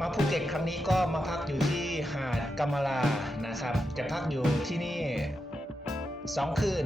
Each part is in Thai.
มาภูเก็ตครั้งนี้ก็มาพักอยู่ที่หาดกำมะลานะครับ จะพักอยู่ที่นี่สองคืน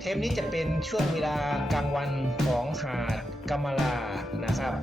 เทปนี้จะเป็นช่วงเวลากลางวันของหาดกำมะลานะครับ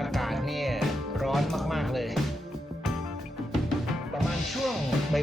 อากาศเนี่ยร้อนมาก ๆ เลย ประมาณช่วง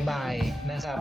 บ่ายๆนะครับ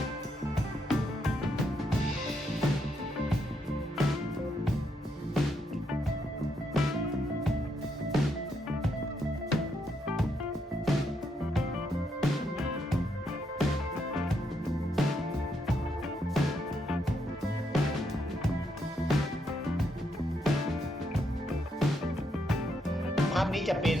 ภาพนี้จะเป็น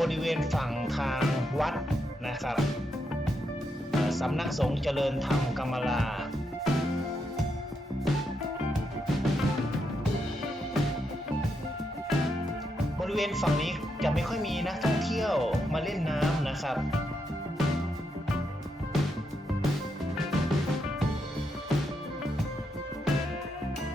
บริเวณฝั่งทางวัดนะครับสำนักสงฆ์เจริญธรรมกรรมลาบริเวณฝั่งนี้จะไม่ค่อยมีนักท่องเที่ยวมาเล่นน้ำนะครับ